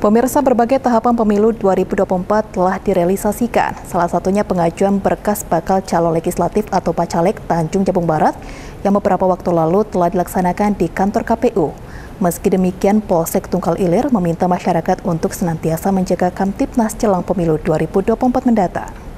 Pemirsa berbagai tahapan pemilu 2024 telah direalisasikan. Salah satunya pengajuan berkas bakal calon legislatif atau Bacalek Tanjung Jabung Barat yang beberapa waktu lalu telah dilaksanakan di kantor KPU. Meski demikian, Polsek Tungkal Ilir meminta masyarakat untuk senantiasa menjaga Kamtipnas jelang pemilu 2024 mendatang.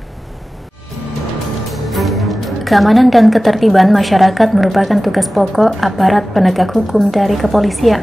Keamanan dan ketertiban masyarakat merupakan tugas pokok aparat penegak hukum dari kepolisian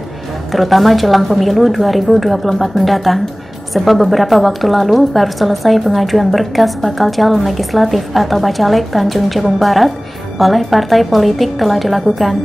terutama jelang pemilu 2024 mendatang. Sebab beberapa waktu lalu baru selesai pengajuan berkas bakal calon legislatif atau Bacalek Tanjung Jabung Barat oleh partai politik telah dilakukan.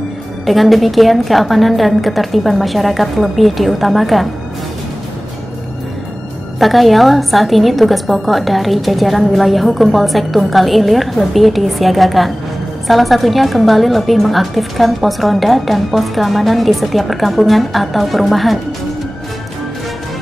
Dengan demikian, keamanan dan ketertiban masyarakat lebih diutamakan. Tak kayal, saat ini tugas pokok dari jajaran wilayah hukum Polsek Tungkal Ilir lebih disiagakan. Salah satunya kembali lebih mengaktifkan pos ronda dan pos keamanan di setiap perkampungan atau perumahan.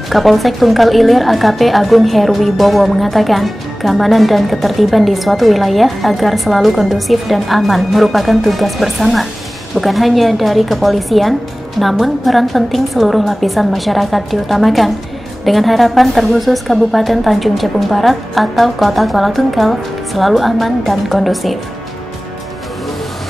Kapolsek Tungkal Ilir AKP Agung Herwi Bowo mengatakan, keamanan dan ketertiban di suatu wilayah agar selalu kondusif dan aman merupakan tugas bersama, bukan hanya dari kepolisian, namun peran penting seluruh lapisan masyarakat diutamakan, dengan harapan terkhusus Kabupaten Tanjung Jabung Barat atau Kota Kuala Tungkal selalu aman dan kondusif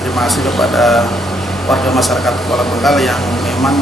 terima kasih kepada warga masyarakat Kuala Tunggal yang memang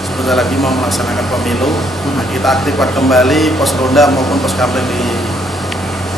sebentar lagi mau melaksanakan pemilu. Nah, kita aktifkan kembali pos ronda maupun pos kampleng di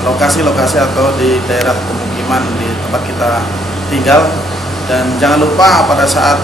lokasi-lokasi atau di daerah pemukiman di tempat kita tinggal. Dan jangan lupa pada saat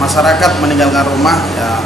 masyarakat meninggalkan rumah ya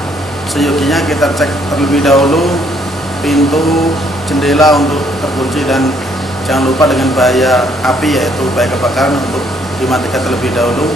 seyoginya kita cek terlebih dahulu pintu jendela untuk terkunci dan jangan lupa dengan bahaya api yaitu bahaya kebakaran untuk dimatikan terlebih dahulu.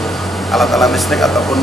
Alat-alat listrik ataupun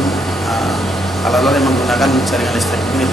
uh, alat-alat uh, yang menggunakan jaringan listrik. Ini.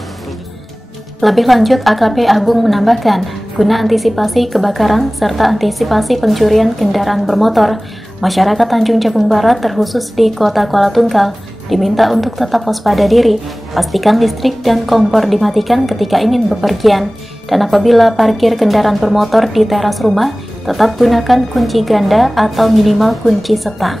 Lebih lanjut, AKP Agung menambahkan, guna antisipasi kebakaran serta antisipasi pencurian kendaraan bermotor, masyarakat Tanjung Jabung Barat terkhusus di kota Kuala Tungkal diminta untuk tetap waspada diri, pastikan listrik dan kompor dimatikan ketika ingin bepergian, dan apabila parkir kendaraan bermotor di teras rumah, tetap gunakan kunci ganda atau minimal kunci setang.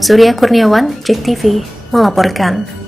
Surya Kurniawan, JEK TV, melaporkan.